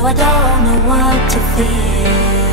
No, I don't know what to feel.